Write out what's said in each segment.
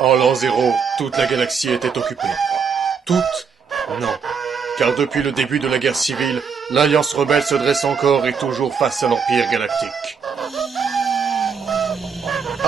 En l'an zéro, toute la galaxie était occupée. Toute Non. Car depuis le début de la guerre civile, l'Alliance rebelle se dresse encore et toujours face à l'Empire galactique.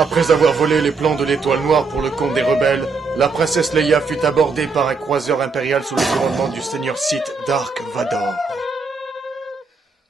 Après avoir volé les plans de l'étoile noire pour le compte des rebelles, la princesse Leia fut abordée par un croiseur impérial sous le commandement du seigneur Sith Dark Vador.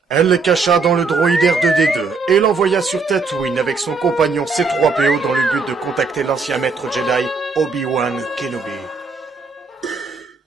Elle les cacha dans le droïdaire 2D2 et l'envoya sur Tatooine avec son compagnon C3PO dans le but de contacter l'ancien maître Jedi Obi-Wan Kenobi.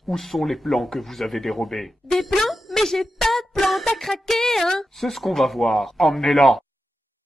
Où sont les plans que vous avez dérobés? Des plans Mais j'ai pas de plans, t'as craqué, hein C'est ce qu'on va voir. Emmenez-la.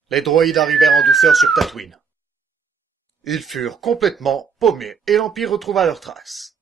Les droïdes arrivèrent en douceur sur Tatooine. Ils furent complètement paumés et l'Empire retrouva leurs traces.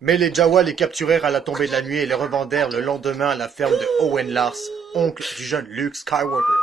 Mais les Jawa les capturèrent à la tombée de la nuit et les revendèrent le lendemain à la ferme de Owen Lars, oncle du jeune Luke Skywalker.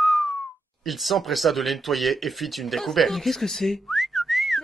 Il s'empressa de les nettoyer et fit une découverte. Mais qu'est-ce que c'est?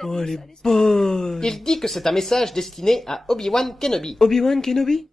Oh, elle est bonne Il dit que c'est un message destiné à Obi-Wan Kenobi. Obi-Wan Kenobi?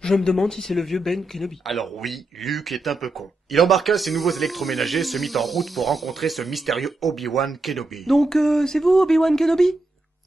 Je me demande si c'est le vieux Ben Kenobi. Alors oui, Luke est un peu con. Il embarqua ses nouveaux électroménagers et se mit en route pour rencontrer ce mystérieux Obi-Wan Kenobi. Donc, euh, c'est vous, Obi-Wan Kenobi?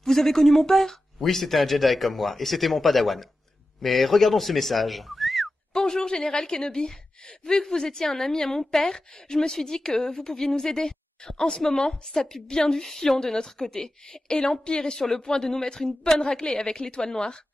Vous avez connu mon père? Oui, c'était un Jedi comme moi, et c'était mon padawan. Mais regardons ce message. Bonjour, Général Kenobi. Vu que vous étiez un ami à mon père, je me suis dit que vous pouviez nous aider. En ce moment, ça pue bien du fion de notre côté, et l'Empire est sur le point de nous mettre une bonne raclée avec l'étoile noire.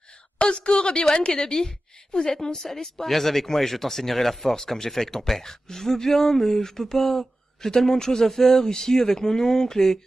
Au secours, Obi-Wan Kenobi Vous êtes mon seul espoir. Viens avec moi et je t'enseignerai la force comme j'ai fait avec ton père. Je veux bien, mais je peux pas. J'ai tellement de choses à faire ici avec mon oncle et...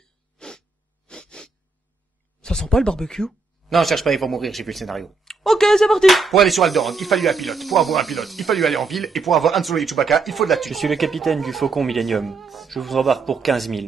Ça sent pas le barbecue? Non, cherche pas, ils vont mourir, j'ai vu le scénario. Ok, c'est parti Pour aller sur Alderaan, il fallut un pilote. Pour avoir un pilote, il fallut aller en ville. Et pour avoir Han Solo et Chewbacca, il faut de la Je thune. suis le capitaine du Faucon Millennium. Je vous embarque pour 15 000.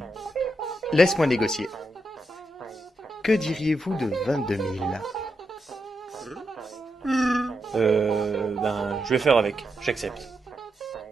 Laisse-moi négocier. Que diriez-vous de 22 000 Euh, ben, je vais faire avec. J'accepte.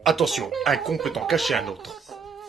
Attention, un con peut en cacher un autre.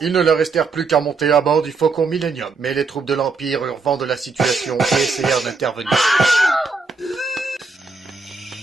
Il ne leur restèrent plus qu'à monter à bord du Faucon Millennium, mais les troupes de l'Empire eurent vent de la situation et essayèrent d'intervenir.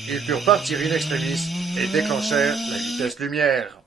Ils purent partir in extremis et déclenchèrent la vitesse lumière.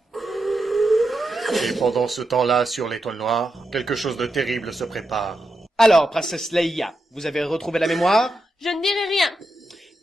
Et pendant ce temps-là, sur l'étoile noire, quelque chose de terrible se prépare. Alors, princesse Leia, vous avez retrouvé la mémoire? Je ne dirai rien.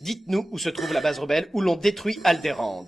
Dites-nous où se trouve la base rebelle où l'on détruit Alderaan.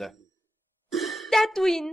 Tatooine.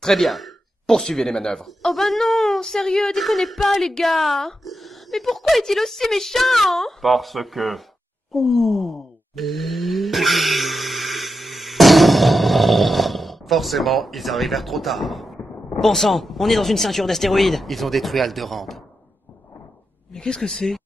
Très bien. Poursuivez les manœuvres. Oh bah non, sérieux, déconnez pas, les gars. Mais pourquoi est-il aussi méchant Parce que... Forcément, ils arrivèrent trop tard. Bon sang, on est dans une ceinture d'astéroïdes Ils ont détruit Alderaan. Mais qu'est-ce que c'est?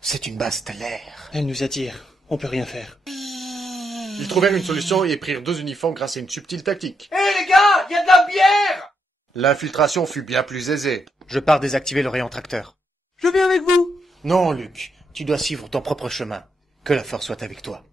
C'est une base stellaire. Elle nous attire. On peut rien faire. Ils trouvèrent une solution et prirent deux uniformes grâce à une subtile tactique. Hé les gars, y a de la bière L'infiltration fut bien plus aisée. Je pars désactiver le rayon tracteur. Je viens avec vous Non, Luke, tu dois suivre ton propre chemin. Que la force soit avec toi.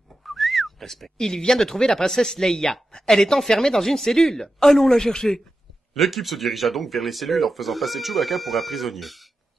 Respect. Il vient de trouver la princesse Leia. Elle est enfermée dans une cellule. Allons la chercher. L'équipe se dirigea donc vers les cellules en faisant passer Chewbacca pour un prisonnier.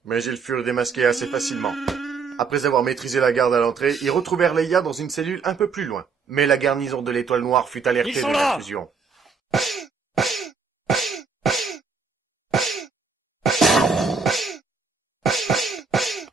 Mais ils furent démasqués assez facilement. Après avoir maîtrisé la garde à l'entrée, ils retrouvèrent Leia dans une cellule un peu plus loin. Mais la garnison de l'étoile noire fut alertée de l'intrusion.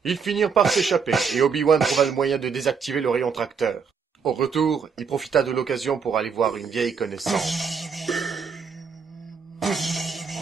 Ils finirent par s'échapper, et Obi-Wan trouva le moyen de désactiver le rayon tracteur. Au retour, il profita de l'occasion pour aller voir une vieille connaissance.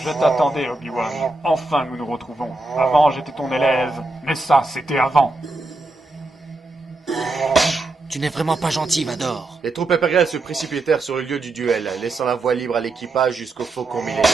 Je t'attendais, Obi-Wan. Enfin, nous nous retrouvons. Avant, j'étais ton élève. Mais ça, c'était avant. Tu n'es vraiment pas gentil, Vador. Les troupes impériales se précipitèrent sur le lieu du duel, laissant la voie libre à l'équipage jusqu'au Faucon Millennium.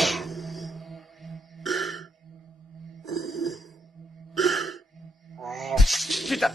Putain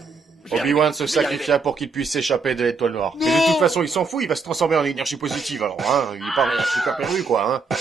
Obi-Wan se sacrifia pour qu'il puisse s'échapper de l'étoile noire. Mais de toute façon, il s'en fout, il va se transformer en énergie positive, alors, hein, il est pas super perdu, quoi, hein.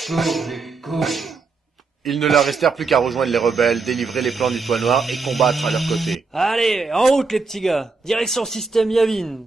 Ils ne leur restèrent plus qu'à rejoindre les rebelles, délivrer les plans du toit noir et combattre à leur côté. Allez, en route les petits gars Direction système Yavin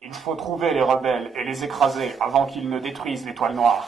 Il faut trouver les rebelles et les écraser avant qu'ils ne détruisent l'étoile noire.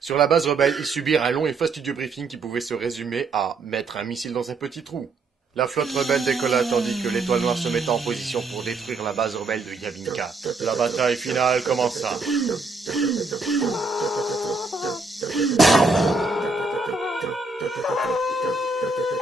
Sur la base rebelle, ils subirent un long et fastidieux briefing qui pouvait se résumer à mettre un missile dans un petit trou. La flotte rebelle décolla tandis que l'étoile noire se mettait en position pour détruire la base rebelle de Yavinka. La bataille finale commença.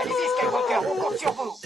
Allez-y, Skywalker, on compte sur vous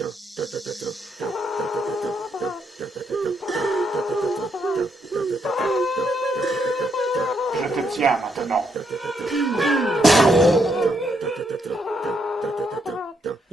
Je te tiens maintenant.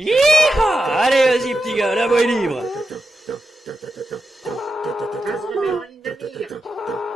Allez, vas-y, petit gars, la voie est libre.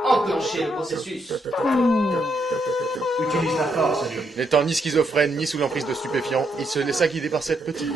Enclenchez le processus. Utilise la force, lui. N'étant ni schizophrène ni sous l'emprise de stupéfiants, il se laissa guider par cette petite.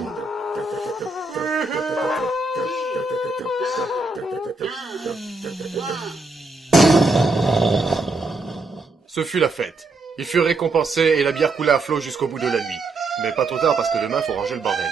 Ce fut la fête. Il fut récompensé et la bière coula à flot jusqu'au bout de la nuit. Mais pas trop tard parce que demain faut ranger le bordel.